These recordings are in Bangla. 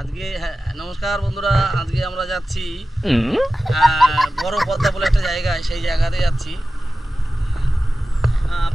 আজকে হ্যাঁ, নমস্কার বন্ধুরা আজকে আমরা যাচ্ছি বড় পদ্মা বলে একটা জায়গায় সেই জায়গাতে যাচ্ছি।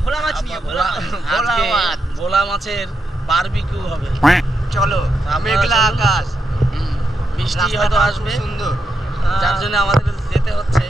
ভোলা মাছ নিয়ে ভোলা ভোলা মাছ। ভোলা মাছের বারবিকিউ হবে। চলো মেঘলা আকাশ। বৃষ্টি হয়তো আসবে। সুন্দর। যার জন্য আমাদের যেতে হচ্ছে।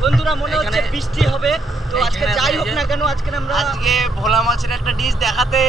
বন্ধুরা মনে হচ্ছে বৃষ্টি হবে। তো আজকে যাই হোক না কেন আজকে আমরা আজকে ভোলা মাছের একটা ডিশ দেখাতে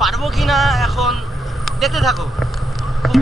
পারব কিনা এখন? দেখতে থাকো।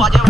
বাজে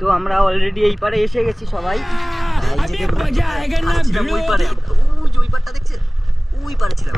তো আমরা অলরেডি এই পারে এসে গেছি সবাই। ওই পারে। ওই ওই পারটা দেখছেন? ওই পারে ছিলাম।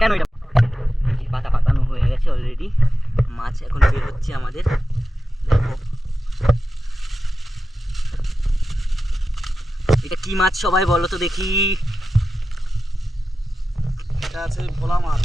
কেন এটা এই পাতা পাতানো হয়ে গেছে অলরেডি মাছ এখন বের হচ্ছে আমাদের। দেখো। এটা কি মাছ সবাই বলো তো দেখি। এটা আছে ভোলা মাছ।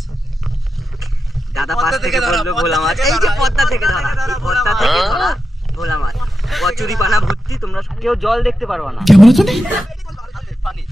দাদা পাশ থেকে থেকে ধরা, ভোলা মাছ। থেকে এই যে পদ্মা থেকে ধরা থেকে ধরা এই ভোলা পদ্মা মাছ। থেকে ধরা ভোলা মাছ। কচুরি পানা ভর্তি তোমরা কেউ জল দেখতে পারবা না। পানি।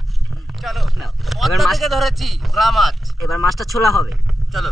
চলো নাও, এবার পদ্মা ধরেছি ভোলা মাছ। এবার মাছটা ছোলা হবে। চলো।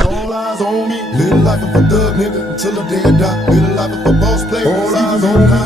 All eyes on me. Live life of a thug nigga until the day I die. Live life of a boss player. All eyes on me.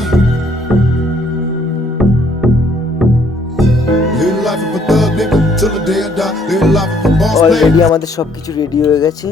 Live life of a thug nigga already আমাদের সব কিছু রেডি হয়ে গেছে।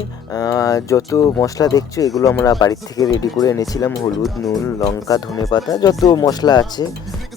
যত মশলা দেখছ এগুলো আমরা বাড়ির থেকে রেডি করে এনেছিলাম। হলুদ নুন লঙ্কা ধনে পাতা যত মশলা আছে।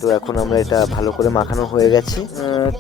তো এখন আমরা এটা ভালো করে মাখানো হয়ে গেছে।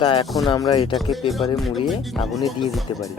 তা এখন আমরা এটাকে পেপারে মুড়িয়ে আগুনে দিয়ে দিতে পারি।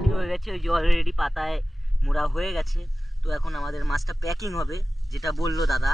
রেডি হয়ে গেছে, ওই যে অলরেডি পাতায় মোড়া হয়ে গেছে। তো এখন আমাদের মাছটা প্যাকিং হবে, যেটা বলল দাদা।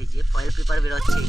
এই যে ফয়েল পেপার বেরোচ্ছে।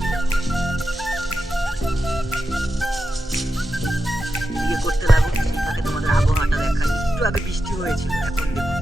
ইয়ে করতে লাগুক তাকে তোমাদের আবহাওয়াটা দেখাই। একটু আগে বৃষ্টি হয়েছিল, এখন দেখুন।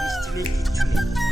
বৃষ্টি নেই, কিচ্ছু নেই।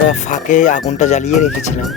আমরা ফাঁকে আগুনটা জ্বালিয়ে রেখেছিলাম।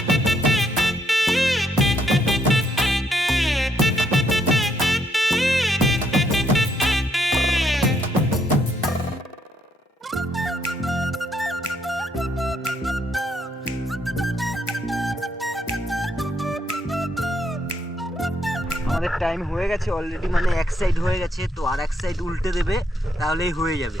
টাইম হয়ে গেছে অলরেডি মানে এক সাইড হয়ে গেছে, তো আর এক সাইড উল্টে দেবে, তাহলেই হয়ে যাবে।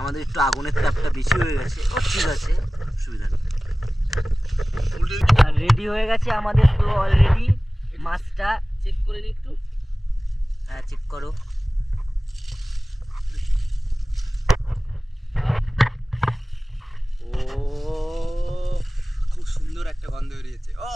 আমাদের একটু আগুনের তাপটা বেশি হয়ে গেছে, ও ঠিক আছে, অসুবিধা নেই। আর রেডি হয়ে গেছে আমাদের তো অলরেডি মাছটা চেক করে নি একটু। হ্যাঁ চেক করো ও খুব সুন্দর একটা গন্ধ বেরিয়েছে। ও!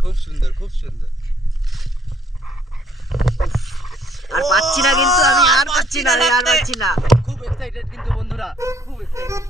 খুব সুন্দর খুব সুন্দর। আর পাচ্ছি না কিন্তু আমি আর পাচ্ছি না আর পাচ্ছি না। খুব এক্সাইটেড কিন্তু বন্ধুরা খুব এক্সাইটেড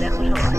দেখো সবাই।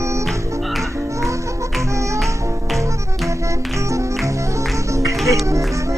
হয়ে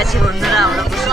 গেছে বন্ধুরা আমরা বসে।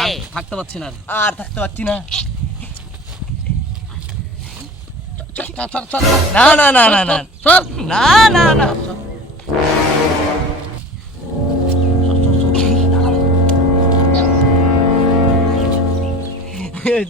আর থাকতে পারছি না। আর। আর থাকতে পারছি না। না না না না না। না না না।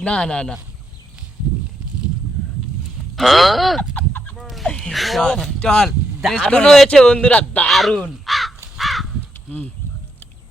না না না। চল দারুণ। হয়েছে বন্ধুরা দারুণ।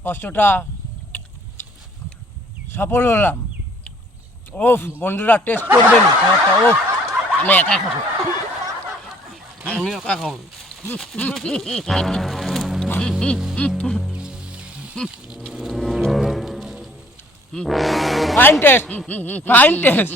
কষ্টটা সফল হলাম। ওফ বন্ধুরা টেস্ট করবেন খাবারটা ওফ। আমি একা খাব। আমি একা খাব। ফাইন টেস্ট ফাইন টেস্ট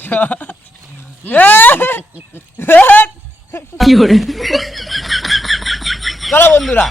চলো বন্ধুরা।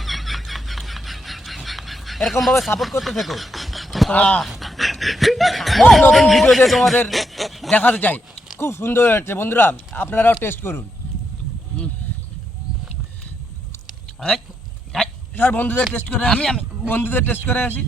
এরকম ভাবে সাপোর্ট করতে থেকো। নতুন নতুন ভিডিও দিয়ে তোমাদের দেখাতে চাই। খুব সুন্দর হয়েছে। বন্ধুরা আপনারাও টেস্ট করুন। স্যার বন্ধুদের টেস্ট করে আমি আমি। বন্ধুদের টেস্ট করে আসি।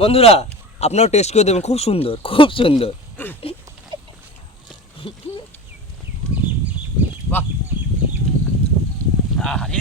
বন্ধুরা আপনারাও টেস্ট করে দেবেন। খুব সুন্দর খুব সুন্দর। বাহ আরে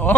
ও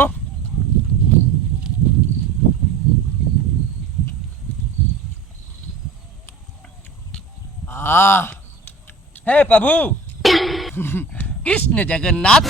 আহ হে প্রভু কৃষ্ণ জগন্নাথ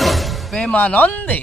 প্রেমানন্দে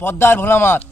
পদ্মার ভোলা মাছ।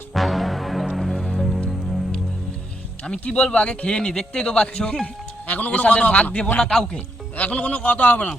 আমি কি বলব আগে খেয়ে নি দেখতেই তো পাচ্ছ। এখনও কোনো কথা ভাগ দেবো না কাউকে। এখনও কোনো কথা হবে না।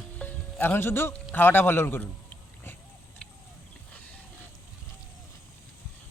এখন শুধু খাওয়াটা ভালো করুন।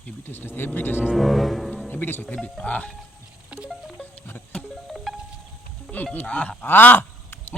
Heavy taste heavy taste heavy taste heavy আহ। আহ, আহ।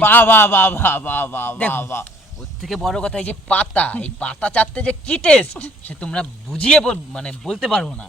বাহ বাহ বাহ বাহ বাহ বাহ বাহ। বাহ ওর থেকে বড় কথা এই যে পাতা এই পাতা চাটতে যে কি টেস্ট সে তোমরা বুঝিয়ে মানে বলতে পারব না।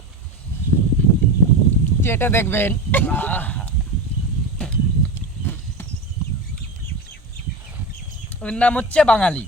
যেটা দেখবেন। ওর নাম হচ্ছে বাঙালি।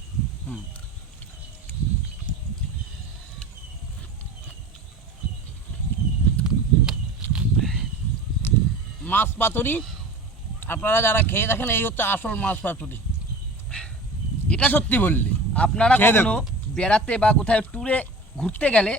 মাছ পাতুরি আপনারা যারা খেয়ে দেখেন এই হচ্ছে আসল মাছ পাতুরি। এটা সত্যি বললি। আপনারা খেয়ে কখনো বেড়াতে বা কোথাও ট্যুরে ঘুরতে গেলে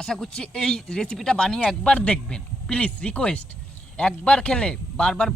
আশা করছি এই রেসিপিটা বানিয়ে একবার দেখবেন। প্লিজ রিকোয়েস্ট একবার খেলে বারবার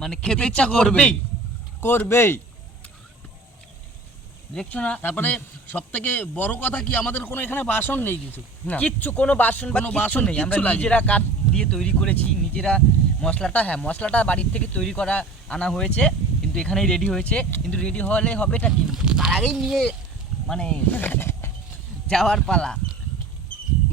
মানে খেতে ইচ্ছা করবেই। করবেই। দেখছ না? তারপরে সব থেকে বড় কথা কি আমাদের কোনো এখানে বাসন নেই কিছু? না। কিচ্ছু কোনো বাসন বা কোনো বাসন নেই। আমরা কিচ্ছু লাগেনি। নিজেরা কাঠ দিয়ে তৈরি করেছি নিজেরা মশলাটা হ্যাঁ মশলাটা বাড়ির থেকে তৈরি করা আনা হয়েছে। কিন্তু এখানেই রেডি হয়েছে। কিন্তু রেডি হলে হবেটা কি? তার আগেই নিয়ে মানে যাওয়ার পালা।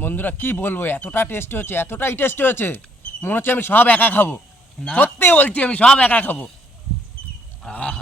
বন্ধুরা কি বলব? এতটা টেস্ট হয়েছে এতটাই টেস্ট হয়েছে। মনে হচ্ছে আমি সব একা খাব। সত্যি বলছি আমি সব একা খাব।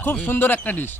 খুব সুন্দর একটা ডিশ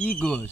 কি গোস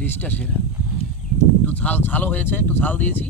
ডিশটা সেরা। একটু ঝাল, ঝালও হয়েছে, একটু ঝাল দিয়েছি।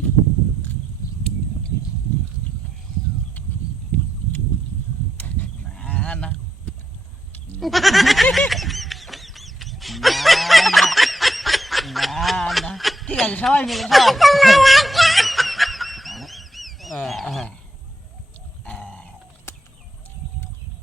ঠিক আছে, সবাই মিলে, সবাই।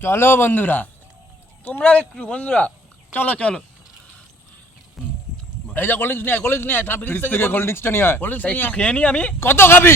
চলো বন্ধুরা। তোমরা একটু বন্ধুরা। চলো চলো। এই যে কোল্ড ড্রিঙ্কস নিয়ে কোল্ড ড্রিঙ্কস নিয়ে আয়, থেকে কোল্ড ড্রিঙ্কসটা নিয়ে আয়। ড্রিঙ্কস নিয়ে খেয়ে নি আমি? কত খাবি?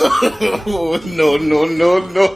no, no, no, no.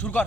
শুরু কর।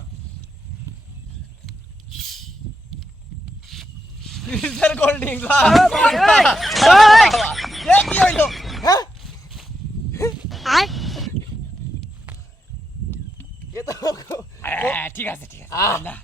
এ ঠিক আছে ঠিক আছে। না।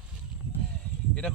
এটা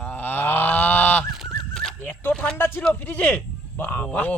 আহ এত ঠান্ডা ছিল ফ্রিজে বাবা ও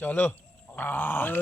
চলো।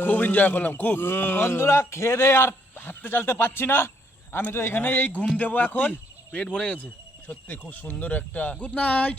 খুব এনজয় করলাম খুব। বন্ধুরা খেয়ে দে আর হাঁটতে চালতে পাচ্ছি না। আমি তো এখানে এই ঘুম দেবো এখন। পেট ভরে গেছে। সত্যি খুব সুন্দর একটা গুড নাইট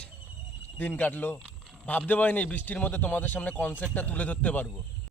দিন কাটলো। ভাবতে পারিনি বৃষ্টির মধ্যে তোমাদের সামনে কনসেপ্টটা তুলে ধরতে পারব।